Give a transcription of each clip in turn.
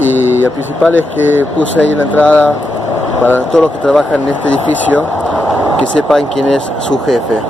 y el principal es que puse ahí en la entrada para todos los que trabajan en este edificio que sepan quién es su jefe.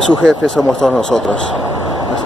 Su jefe somos todos nosotros.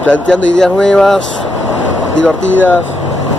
Planteando ideas nuevas, divertidas,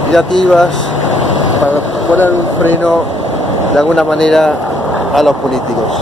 creativas, para poner un freno de alguna manera a los políticos.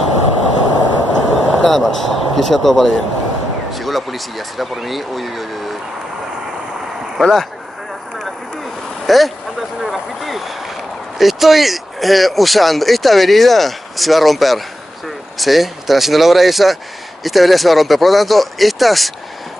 Nada más, que sea todo para bien. Llegó la policía, será por mí. Uy, uy, uy, uy. Hola. ¿Eh? Estoy eh, usando, esta vereda se va a romper. Sí. Están haciendo la obra esa, esta vereda se va a romper. Por lo tanto, estas,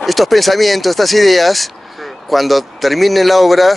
estos pensamientos, estas ideas, cuando termine la obra,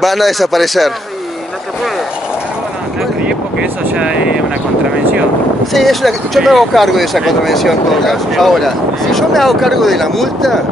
van a desaparecer. Y no se puede. No, y es porque eso ya es una contravención. Sí, es una- yo me hago cargo de esa contravención en todo caso. Ahora, si yo me hago cargo de la multa,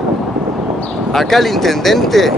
acá el intendente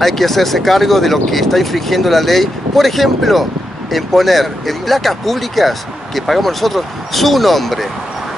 hay que hacerse cargo de lo que está infringiendo la ley. Por ejemplo, en poner en placas públicas que pagamos nosotros su nombre,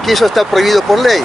que eso está prohibido por ley.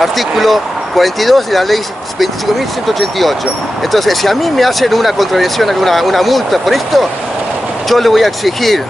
Artículo 42 de la ley 25.188. Entonces, si a mí me hacen una contravención, una, una multa por esto, yo le voy a exigir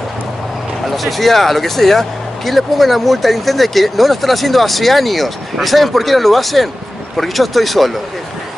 a la sociedad, a lo que sea, que le pongan la multa al intendente que no lo están haciendo hace años. ¿Y saben por qué no lo hacen? Porque yo estoy solo.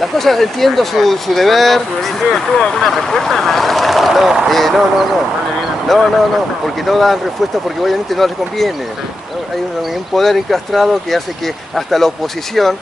Las cosas entiendo su, su deber. ¿Tuvo alguna respuesta? No, eh, no, no, no. No, no, no, porque no dan respuesta porque obviamente no les conviene. ¿no? Hay un, un poder encastrado que hace que hasta la oposición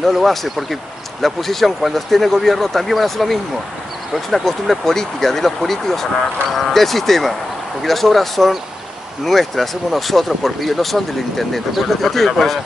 no lo hace, porque la oposición cuando esté en el gobierno también van a hacer lo mismo. Porque es una costumbre política de los políticos del sistema, porque las obras son nuestras, somos nosotros por pedido, no son del intendente. Entonces, no, tienen por eso.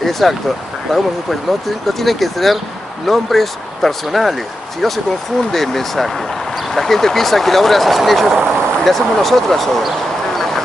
Exacto, pagamos impuestos. No, no tienen que tener nombres personales, si no se confunde el mensaje. La gente piensa que la obra las hacen ellos y la hacemos nosotros las obras.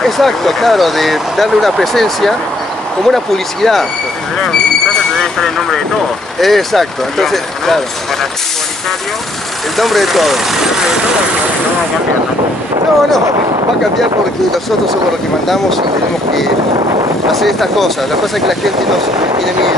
Exacto, claro, de darle una presencia como una publicidad. Entonces debe estar el nombre de todos. Exacto, entonces, claro, Para ser igualitario, el nombre de todos. no va a cambiar, a cambiar porque nosotros somos los que mandamos y tenemos que hacer estas cosas. La cosa es que la gente nos tiene miedo.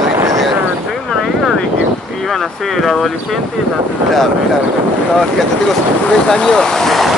Tuvimos la idea de que iban a ser adolescentes Claro, claro. No, fíjate, tengo 53 años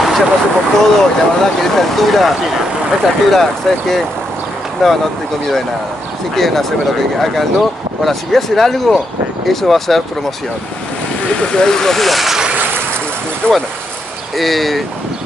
y ya pasé por todo y la verdad que a esta altura, a esta altura, ¿sabes qué? No, no tengo miedo de nada. Si quieren hacerme lo que hagan, no. Ahora, si me hacen algo, eso va a ser promoción. Esto se va a ir unos días. Este, Pero bueno, eh,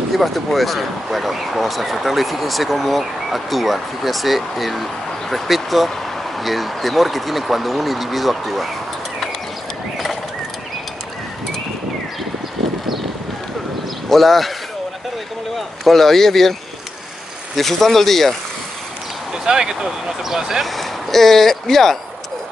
¿qué más te puedo decir? Bueno, vamos a enfrentarlo y fíjense cómo actúan. Fíjense el respeto y el temor que tienen cuando un individuo actúa. Hola. Buenas tardes, ¿cómo le va? Hola, bien, bien. Disfrutando el día. ¿Usted sabe que esto no se puede hacer? Eh, mira,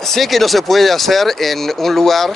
sé que no se puede hacer en un lugar,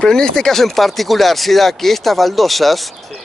pero en este caso en particular se da que estas baldosas, Sí.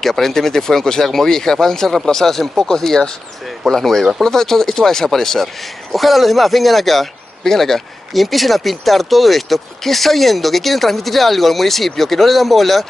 Que aparentemente fueron consideradas como viejas, van a ser reemplazadas en pocos días Sí. por las nuevas. Por lo tanto, esto, esto va a desaparecer. Ojalá los demás vengan acá, vengan acá y empiecen a pintar todo esto, que sabiendo que quieren transmitir algo al municipio, que no le dan bola,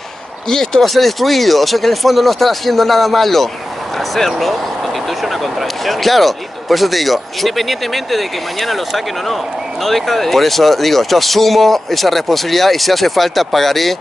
y esto va a ser destruido. O sea que en el fondo no están haciendo nada malo. Hacerlo constituye una contradicción. Claro, un por eso te digo, Independientemente de que mañana lo saquen o no, no deja de... Por eso digo, yo asumo esa responsabilidad y si hace falta pagaré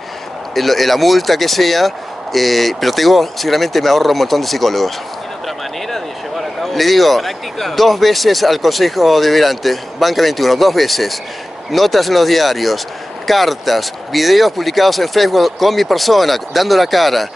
el- la multa que sea, eh, pero te digo, seguramente me ahorro un montón de psicólogos. ¿Tiene otra manera de llevar a cabo Le digo, práctica? dos veces al Consejo de Verante, Banca 21, dos veces, notas en los diarios, cartas, videos publicados en Facebook con mi persona, dando la cara.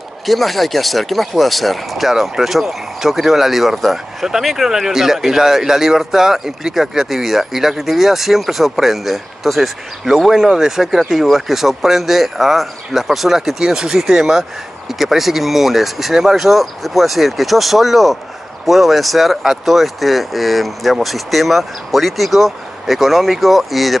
¿Qué más hay que hacer? ¿Qué más puedo hacer? Claro, pero yo, yo creo en la libertad. Yo también creo en la Y libertad. la, y la- y la libertad implica creatividad. Y la creatividad siempre sorprende. Entonces, lo bueno de ser creativo es que sorprende a las personas que tienen su sistema y que parecen inmunes. Y sin embargo, yo te puedo decir que yo solo puedo vencer a todo este eh, digamos, sistema político, económico y de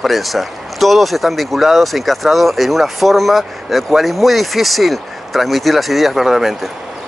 prensa. Todos están vinculados, encastrados en una forma en la cual es muy difícil transmitir las ideas verdaderamente.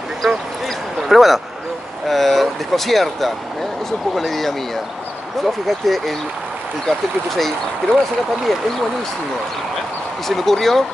¿Listo? Pero bueno, desconcierta, ¿eh? es un poco la idea mía. Yo fíjate el, el cartel que puse ahí, que lo van a sacar también, es buenísimo. Y se me ocurrió,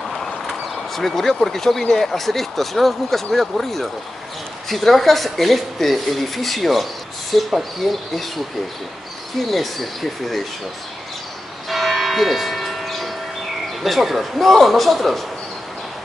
se me ocurrió porque yo vine a hacer esto, si no nunca se me hubiera ocurrido. Si trabajas en este edificio, sepa quién es su jefe. ¿Quién es el jefe de ellos? ¿Quién es? Nosotros. No, nosotros.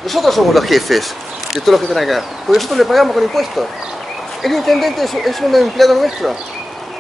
Nosotros somos los jefes. de todos los que están acá. Porque nosotros le pagamos con impuestos. El intendente es, es un empleado nuestro.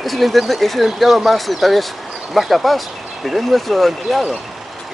Es el, es empleado más, eh, tal vez, más capaz, pero es nuestro empleado.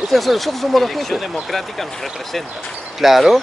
Sea, nosotros somos La los jefes. democrática nos representa. Claro.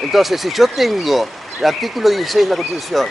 Entonces, si yo tengo el artículo 16 de la Constitución,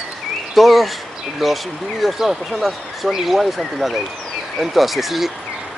todos los individuos, todas las personas son iguales ante la ley. Entonces, si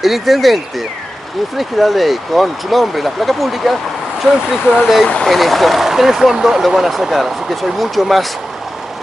el intendente infringe la ley con su nombre en las placas públicas, yo infringo la ley en esto. En el fondo lo van a sacar, así que soy mucho más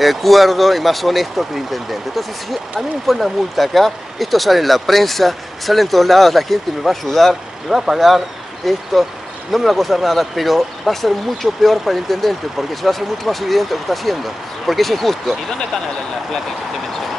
eh, cuerdo y más honesto que el intendente. Entonces, si a mí me ponen una multa acá, esto sale en la prensa, sale en todos lados, la gente me va a ayudar, me va a pagar esto, no me va a costar nada, pero va a ser mucho peor para el intendente, porque se va a hacer mucho más evidente lo que está haciendo, porque es injusto. ¿Y dónde están las, las placas que usted mencionó?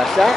Allá,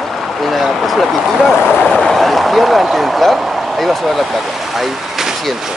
en la Plaza de la Cultura, a la izquierda antes de entrar, ahí vas a ver la placa, ahí siento,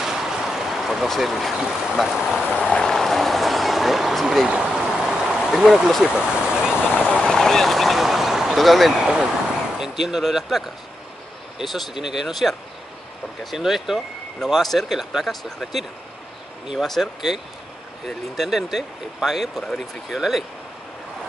por no ser más. ¿Eh? Es increíble. Es bueno que lo pasa. Totalmente, totalmente. Entiendo lo de las placas. Eso se tiene que denunciar. Porque haciendo esto no va a hacer que las placas las retiren. Ni va a hacer que el intendente eh, pague por haber infringido la ley.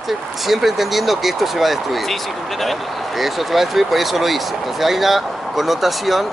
Sí, Siempre entendiendo que esto se va a destruir. Sí, sí, completamente. Eso se va a destruir, por eso lo hice. Entonces hay una connotación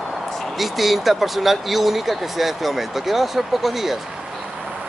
distinta, personal y única que se da en este momento, que va a ser pocos días.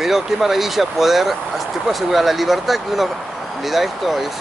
Pero qué maravilla poder, te puedo asegurar, la libertad que uno le da esto es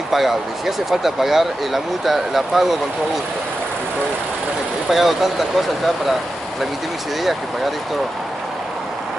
impagable. Si hace falta pagar eh, la multa, la pago con todo gusto. He pagado tantas cosas ya para transmitir mis ideas que pagar esto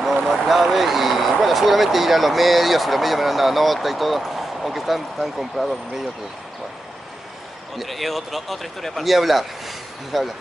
no, no es grave y bueno, seguramente ir a los medios y los medios me dan la nota y todo, aunque están tan comprados los medios que, bueno, Otra, es otro- otra historia aparte. ni hablar, ni hablar.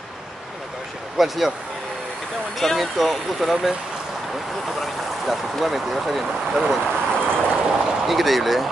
Bueno, caballero, Bueno, señor, eh, que tenga buen día. Sarmiento, un gusto enorme. Igualmente, que vaya bien. Hasta luego. Increíble, ¿eh?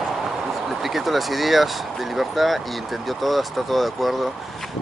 Le expliqué todas las ideas de libertad y entendió todas, está todo de acuerdo.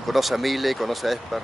Conoce a Mile, conoce a Espar.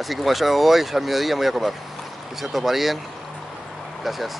Así que bueno, yo me voy, ya al mediodía me voy a comer. Que sea todo bien. Gracias.